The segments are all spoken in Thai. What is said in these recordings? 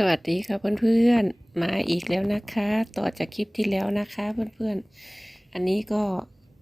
สวัสดีค่ะเพื่อนๆ มาอีกแล้วนะคะ ต่อจากคลิปที่แล้วนะคะเพื่อนๆ อันนี้ก็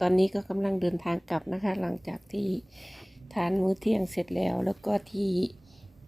ตอนนี้ก็กำลังเดินทางกลับนะคะ หลังจากที่ทานมื้อเที่ยงเสร็จแล้ว แล้วก็ที่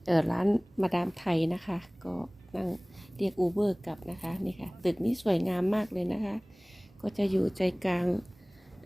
เออร้านมาดามไทยนะคะ ก็นั่งเรียกอูเบอร์กลับนะคะนี่ค่ะตึกนี้สวยงามมากเลยนะคะ ก็จะอยู่ใจกลาง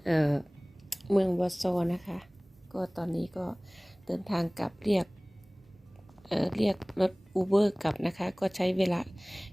เออเมืองวอร์ซอนะคะ ก็ตอนนี้ก็เดินทางกลับเรียก เเรียกรถ Uber กลับนะคะ ก็ใช้เวลา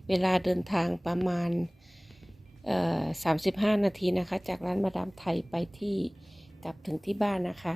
เวลาเดินทางประมาณเอ่อ35นาทีนะคะ จากร้านมาดามไทยไปที่กลับถึงที่บ้านนะคะ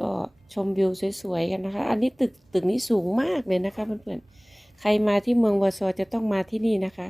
ก็ชมวิวสวยๆกันนะคะ อันนี้ตึกตึกนี้สูงมากเลยนะคะเพื่อนๆ ใครมาที่เมืองวอร์ซอจะต้องมาที่นี่นะคะ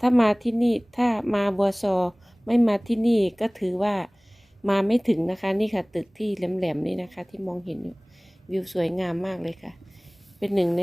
ถ้ามาที่นี่ถ้ามาวอร์ซอไม่มาที่นี่ก็ถือว่ามาไม่ถึงนะคะ นี่ค่ะตึกที่แหลมๆนี่นะคะ ที่มองเห็นอยู่วิวสวยงามมากเลยค่ะ เป็นหนึ่งใน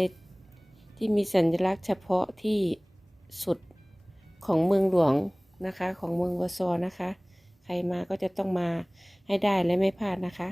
ที่มีสัญลักษณ์เฉพาะที่สุดของเมืองหลวงนะคะ ของเมืองวอร์ซอนะคะ ใครมาก็จะต้องมาให้ได้และไม่พลาดนะคะ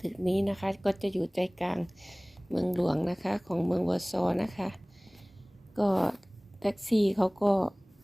ตึกนี้นะคะก็จะอยู่ใจกลางเมืองหลวงนะคะของเมืองวอร์ซอนะคะ ก็แท็กซี่เขาก็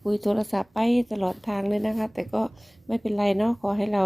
คุยโทรศัพท์ไปตลอดทางเลยนะคะ แต่ก็ไม่เป็นไรเนาะขอให้เรา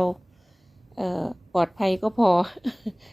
เปลอดภัยก็พอ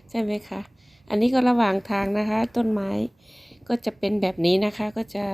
ใช่ไหมคะ อันนี้ก็ระหว่างทางนะคะ ต้นไม้ก็จะเป็นแบบนี้นะคะก็จะ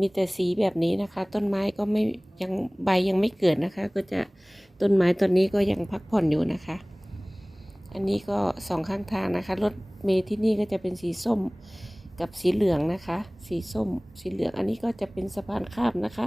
มีแต่สีแบบนี้นะคะ ต้นไม้ก็ไม่ยังใบยังไม่เกิดนะคะ ก็จะต้นไม้ต้นนี้ก็ยังพักผ่อนอยู่นะคะ อันนี้ก็สองข้างทางนะคะรถเมล์ที่นี่ก็จะเป็นสีส้มกับสีเหลืองนะคะ สีส้ม สีเหลืองอันนี้ก็จะเป็นสะพานข้ามนะคะ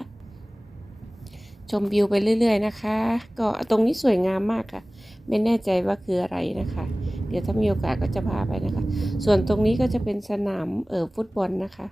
ชมวิวไปเรื่อย ๆ นะคะ ก็ตรงนี้สวยงามมากค่ะ ไม่แน่ใจว่าคืออะไรนะคะ เดี๋ยวถ้ามีโอกาสก็จะพาไปนะคะ ส่วนตรงนี้ก็จะเป็นสนามเออฟุตบอลนะคะ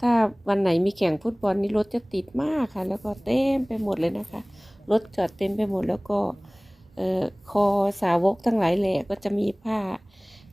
ถ้าวันไหนมีแข่งฟุตบอลนี่รถจะติดมากค่ะ แล้วก็เต็มไปหมดเลยนะคะ รถจอดเต็มไปหมดแล้วก็เออคอสาวกทั้งหลายแหล่ก็จะมีผ้า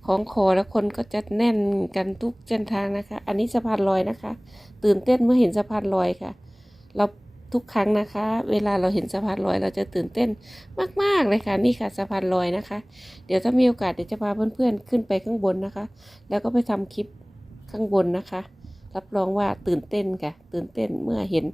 ของคอแล้วคนก็จะแน่นกันทุกเส้นทางนะคะ อันนี้สะพานลอยนะคะ ตื่นเต้นเมื่อเห็นสะพานลอยค่ะ เรา ทุกครั้งนะคะ เวลาเราเห็นสะพานลอยเราจะตื่นเต้นมาก ๆ เลยค่ะ นี่ค่ะสะพานลอยนะคะ เดี๋ยวถ้ามีโอกาสเดี๋ยวจะพาเพื่อนๆขึ้นไปข้างบนนะคะ แล้วก็ไปทำคลิปข้างบนนะคะ รับรองว่าตื่นเต้นค่ะ ตื่นเต้นเมื่อเห็น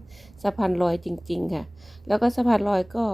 สะพานลอยจริง ๆ ค่ะ แล้วก็สะพานลอยก็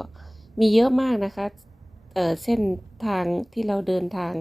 มีเยอะมากนะคะเอ่อเส้นทางที่เราเดินทาง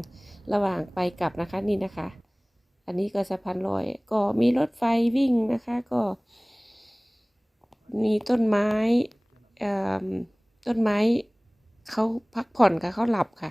ระหว่างไปกลับนะคะนี่นะคะ อันนี้ก็สะพานลอยก็มีรถไฟวิ่งนะคะก็ มีต้นไม้เอ่อต้นไม้เขาพักผ่อนค่ะเขาหลับค่ะ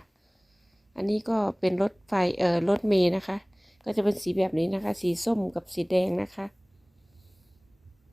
อันนี้ก็เป็นรถไฟเอ่อรถเมย์นะคะ ก็จะเป็นสีแบบนี้นะคะ สีส้มกับสีแดงนะคะ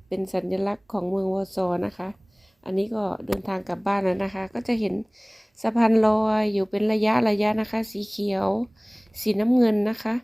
เป็นสัญลักษณ์ของเมืองวอร์ซอนะคะ อันนี้ก็เดินทางกลับบ้านแล้วนะคะ ก็จะเห็นสะพานลอยอยู่เป็นระยะระยะนะคะ สีเขียว สีน้ำเงินนะคะ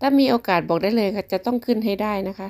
ถ้ามีโอกาสบอกได้เลยค่ะจะต้องขึ้นให้ได้นะคะ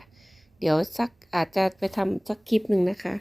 เดี๋ยวสักอาจจะไปทำสักคลิปหนึ่งนะคะ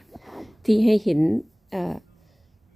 ที่ให้เห็น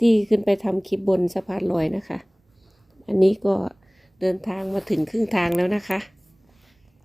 ที่ขึ้นไปทำคลิปบนสะพานลอยนะคะ อันนี้ก็เดินทางมาถึงครึ่งทางแล้วนะคะ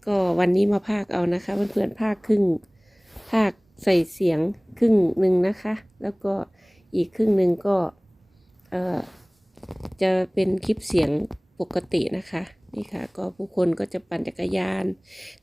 ก็วันนี้มาพากเอานะคะเพื่อนๆพากครึ่งพากใส่เสียงครึ่งหนึ่งนะคะ แล้วก็อีกครึ่งหนึ่งก็จะเป็นคลิปเสียงปกตินะคะ นี่ค่ะ ก็ผู้คนก็จะปั่นจักรยาน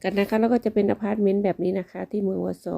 กันนะคะ แล้วก็จะเป็นอพาร์ตเมนต์แบบนี้นะคะ ที่เมืองวอร์ซอ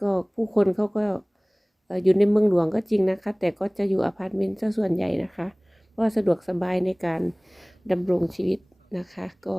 ก็ผู้คนเขาก็อยู่ในเมืองหลวงก็จริงนะคะ แต่ก็จะอยู่อพาร์ตเมนต์ซะส่วนใหญ่นะคะเพราะสะดวกสบายในการดำรงชีวิตนะคะ ก็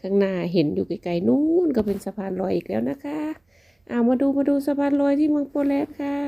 ข้างหน้าเห็นอยู่ไกลๆนู้นก็เป็นสะพานลอยอีกแล้วนะคะเอามาดูมาดูสะพานลอยที่เมืองโปแลนด์ค่ะ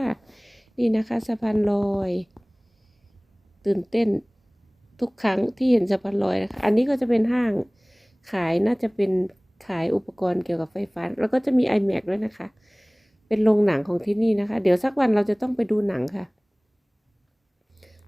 นี่นะคะ สะพานลอย ตื่นเต้น ทุกครั้งที่เห็นสะพานลอยนะคะ อันนี้ก็จะเป็นห้างขายน่าจะเป็นขายอุปกรณ์เกี่ยวกับไฟฟ้า แล้วก็จะมี iMac ด้วยนะคะ เป็นโรงหนังของที่นี่นะคะ เดี๋ยวสักวันเราจะต้องไปดูหนังค่ะ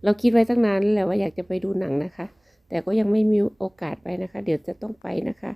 เราคิดไว้ตั้งนานแล้วแหละว่าอยากจะไปดูหนังนะคะ แต่ก็ยังไม่มีโอกาสไปนะคะ เดี๋ยวจะต้องไปนะคะ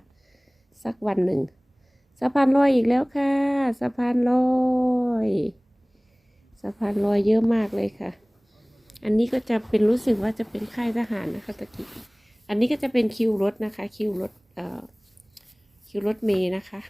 สักวันหนึ่งสะพานลอยอีกแล้วค่ะ สะพานลอย สะพานลอยเยอะมากเลยค่ะ อันนี้ก็จะเป็นรู้สึกว่าจะเป็นค่ายทหารนะคะตะกี้ อันนี้ก็จะเป็นคิวรถนะคะ คิวรถเอ่อคิวรถเมย์นะคะ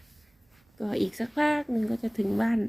ก็อีกสักพักหนึ่งก็จะถึงบ้าน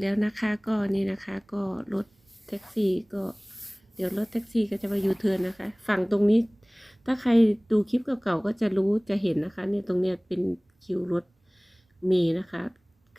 แล้วนะคะก็นี่นะคะก็รถแท็กซี่ก็เดี๋ยวรถแท็กซี่ก็จะมายูเทิร์นนะคะ ฝั่งตรงนี้ ถ้าใครดูคลิปเก่าๆก็จะรู้จะเห็นนะคะเนี่ยตรงเนี้ยเป็นคิวรถเมล์นะคะ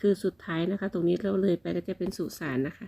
คือสุดท้ายนะคะ ตรงนี้เราเลยไปก็จะเป็นสุสานนะคะ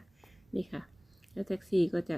นี่ค่ะ แล้วแท็กซี่ก็จะ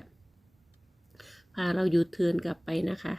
พาเรายูเทิร์นกลับไปนะคะ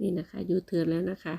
นี่นะคะยูเทิร์นแล้วนะคะ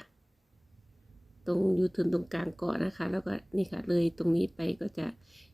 ตรงยูเทิร์นตรงกลางเกาะนะคะ แล้วก็นี่ค่ะเลยตรงนี้ไปก็จะ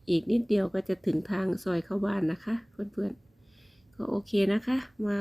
อีกนิดเดียวก็จะถึงทางซอยเข้าบ้านนะคะ เพื่อนๆ ก็โอเคนะคะ มา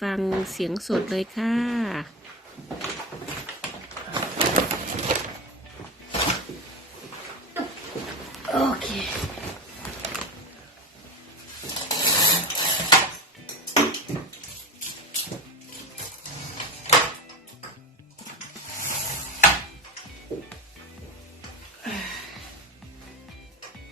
ฟังเสียงสดเลยค่ะ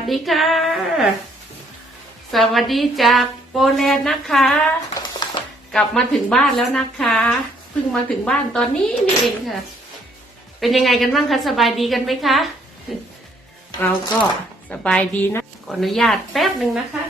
สวัสดีค่ะ สวัสดีจากโปแลนด์นะคะ กลับมาถึงบ้านแล้วนะคะเพิ่งมาถึงบ้านตอนนี้นี่เองค่ะ เป็นยังไงกันบ้างคะสบายดีกันไหมคะ เราก็สบายดีนะขออนุญาตแป๊บหนึ่งนะคะ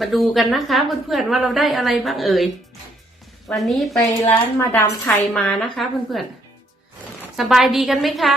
มาดูกันนะคะเพื่อนๆว่าเราได้อะไรบ้างเอ่ย วันนี้ไปร้านมาดามไทยมานะคะเพื่อนๆ สบายดีกันไหมคะ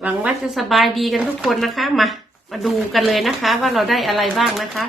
หวังว่าจะสบายดีกันทุกคนนะคะ มา มาดูกันเลยนะคะ ว่าเราได้อะไรบ้างนะคะ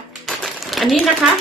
อันนี้นะคะ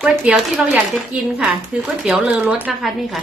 ก๋วยเตี๋ยวที่เราอยากจะกินค่ะ คือก๋วยเตี๋ยวเลอรสนะคะนี่ค่ะ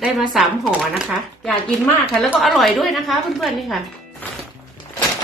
ได้มาสามห่อนะคะ อยากกินมากค่ะ แล้วก็อร่อยด้วยนะคะ เพื่อนๆนี่ค่ะ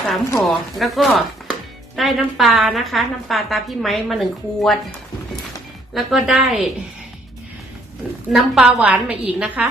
สามห่อแล้วก็ได้น้ำปลานะคะ น้ำปลาตาพี่ไม้มาหนึ่งขวด แล้วก็ได้น้ำปลาหวานมาอีกนะคะ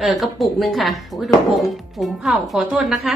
เออกระปุกหนึ่งค่ะโอ้ยดูผมผมเผาขอโทษนะคะ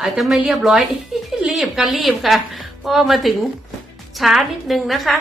อาจจะไม่เรียบร้อย รีบก็รีบค่ะ เพราะมาถึงช้านิดนึงนะคะ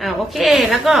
อ่าโอเคแล้วก็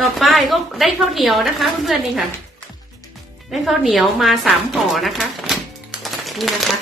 ต่อไปก็ได้ข้าวเหนียวนะคะเพื่อนๆนี่ค่ะ ได้ข้าวเหนียวมาสามห่อนะคะ นี่นะคะ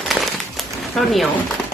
ข้าวเหนียว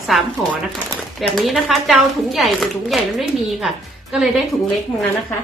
สามห่อนะคะ แบบนี้นะคะเจ้าถุงใหญ่แต่ถุงใหญ่มันไม่มีค่ะ ก็เลยได้ถุงเล็กมานะคะ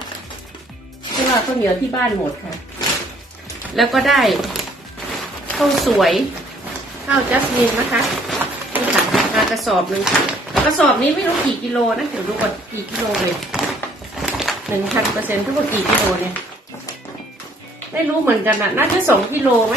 เพราะว่าข้าวเหนียวที่บ้านหมดค่ะ แล้วก็ได้ข้าวสวยข้าวจัสมินนะคะนี่ค่ะมากระสอบหนึ่งกระสอบนี้ไม่รู้กี่กิโลนะเดี๋ยวดูก่อนกี่กิโลเลยหนึ่งพันเปอร์เซ็นต์ทุกคนกี่กิโลเนี่ยไม่รู้เหมือนกันนะน่าจะสองกิโลไหม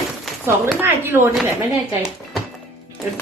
สองหรือห้ากิโลนี่แหละไม่แน่ใจ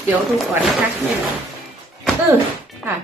เดี๋ยวดูก่อนนะคะเนี่ยเออค่ะ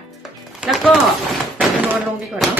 แล้วก็ อนลงดีกว่าเนาะ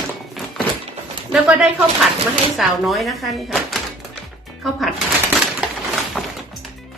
แล้วก็ได้ข้าวผัดมาให้สาวน้อยนะคะนี่ค่ะข้าวผัด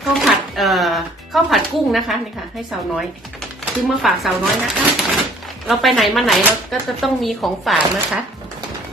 ข้าวผัดเอ่อข้าวผัดกุ้งนะคะนี่ค่ะ ให้สาวน้อยซื้อมาฝากสาวน้อยนะคะ เราไปไหนมาไหนเราก็จะต้องมีของฝากนะคะ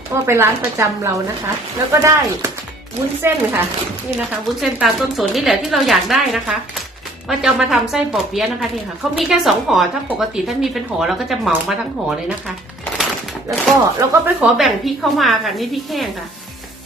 เพราะว่าไปร้านประจำเรานะคะ แล้วก็ได้วุ้นเส้นค่ะ นี่นะคะวุ้นเส้นตาต้นสนนี่แหละที่เราอยากได้นะคะว่าจะามาทำไส้ปอเปี๊ยะนะคะนี่ค่ะเขามีแค่สองห่อถ้าปกติถ้ามีเป็นห่อเราก็จะเหมามาทั้งห่อเลยนะคะ แล้วก็เราก็ไปขอแบ่งพริกเข้ามาค่ะนี่พริกแห้งค่ะ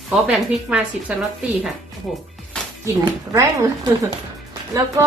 ขอแบ่งพริกมาสิบสล็อตตี้ค่ะโอ้โหกลิ่นแรงแล้วก็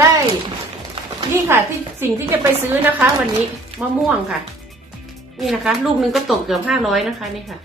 ได้นี่ค่ะที่สิ่งที่จะไปซื้อนะคะ วันนี้มะม่วงค่ะ นี่นะคะ ลูกหนึงก็ตกเกือบห้าร้อยนะคะ นี่ค่ะ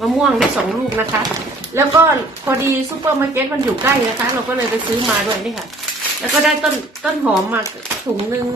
มะม่วงได้สองลูกนะคะ แล้วก็พอดีซูเปอร์มาร์เก็ตมันอยู่ใกล้นะคะ เราก็เลยไปซื้อมาด้วยนี่ค่ะ แล้วก็ได้ต้นต้นหอมมาถุงหนึ่ง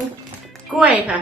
กล้วยค่ะ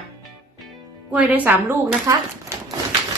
กล้วยได้สามลูกนะคะ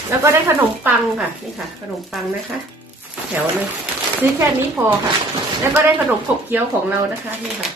แล้วก็ได้ขนมปังค่ะนี่ค่ะ ขนมปังนะคะ แถวเลยซื้อแค่นี้พอค่ะ แล้วก็ได้ขนมขบเคี้ยวของเรานะคะนี่ค่ะ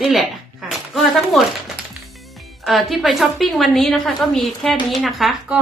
นี่แหละค่ะ ก็ทั้งหมดเอ่อที่ไปช้อปปิ้งวันนี้นะคะ ก็มีแค่นี้นะคะ ก็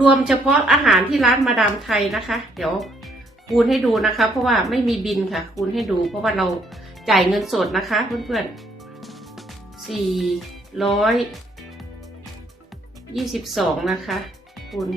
รวมเฉพาะอาหารที่ร้านมาดามไทยนะคะ เดี๋ยวคูณให้ดูนะคะ เพราะว่าไม่มีบินค่ะ คูณให้ดู เพราะว่าเราจ่ายเงินสดนะคะ เพื่อนๆสี่ร้อย ยี่สิบสองนะคะคูณ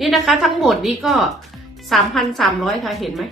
นี่นะคะทั้งหมดนี้ก็สามพันสามร้อยค่ะเห็นไหม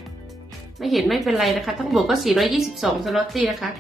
ไม่เห็นไม่เป็นไรนะคะ ทั้งหมดก็422สล็อตตี้นะคะ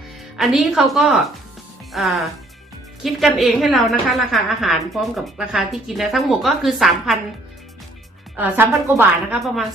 อันนี้เขาก็คิดกันเองให้เรานะคะ ราคาอาหารพร้อมกับราคาที่กินนะทั้งหมดก็คือ3,000เอ่อ3,000กว่าบาทนะคะ ประมาณ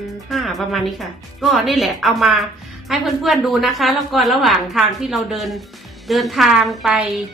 3,500ประมาณนี้ค่ะ ก็นี่แหละเอามาให้เพื่อนๆดูนะคะ แล้วก็ระหว่างทางที่เราเดิน เดินทางไป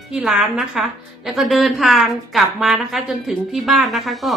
ที่ร้านนะคะ แล้วก็เดินทางกลับมานะคะ จนถึงที่บ้านนะคะ ก็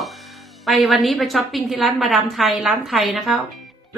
ไปวันนี้ไปช้อปปิ้งที่ร้านมาดามไทยร้านไทยนะคะ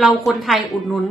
เราคนไทยอุดหนุน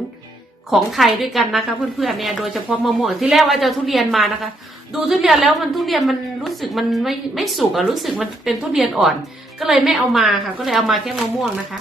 ของไทยด้วยกันนะคะ เพื่อนๆเนี่ยโดยเฉพาะมะม่วงที่แรกว่าจะทุเรียนมานะคะ ดูทุเรียนแล้วมันทุเรียนมันรู้สึกมันไม่ไม่สุกอะรู้สึกมันเป็นทุเรียนอ่อน ก็เลยไม่เอามาค่ะ ก็เลยเอามาแค่มะม่วงนะคะ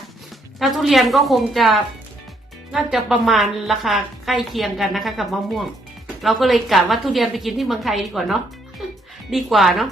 ถ้าทุเรียนก็คงจะน่าจะประมาณราคาใกล้เคียงกันนะคะ กับมะม่วง เราก็เลยกะว่าทุเรียนไปกินที่เมืองไทยดีกว่าเนาะดีกว่าเนาะ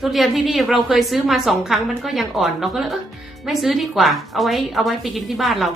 ทุเรียนที่นี่เราเคยซื้อมาสองครั้งมันก็ยังอ่อนเราก็เลยไม่ซื้อดีกว่า เอาไว้เอาไว้ไปกินที่บ้านเรา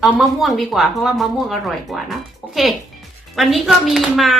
เอามะม่วงดีกว่า เพราะว่ามะม่วงอร่อยกว่านะโอเค วันนี้ก็มีมา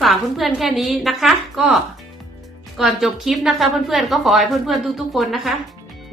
ฝากเพื่อนๆแค่นี้นะคะ ก็ก่อนจบคลิปนะคะ เพื่อนๆก็ขอให้เพื่อนๆทุกๆคนนะคะ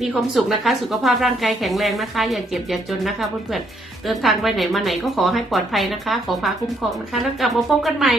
มีความสุขนะคะ สุขภาพร่างกายแข็งแรงนะคะ อย่าเจ็บอย่าจนนะคะเพื่อนๆเดินทางไปไหนมาไหนก็ขอให้ปลอดภัยนะคะ ขอพาคุ้มครองนะคะ แล้วกลับมาพบกันใหม่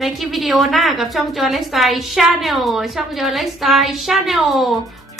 ในคลิปวิดีโอหน้ากับช่องจอไลฟ์สไตล์ชาแนลช่องจอไลฟ์สไตล์ชาแนล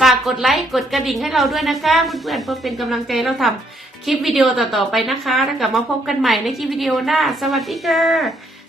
ฝากกดไลค์กดกระดิ่งให้เราด้วยนะคะเพื่อนๆเพื่อเป็นกำลังใจเราทำคลิปวิดีโอต่อๆไปนะคะ แล้วกลับมาพบกันใหม่ในคลิปวิดีโอหน้า สวัสดีค่ะ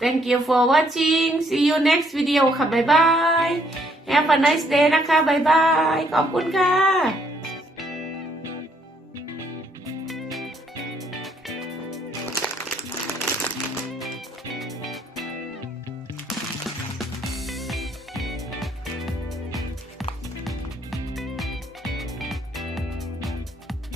thank you for watching see you next video ค่ะบ๊ายบาย have a nice day นะคะบายบาย ขอบคุณค่ะ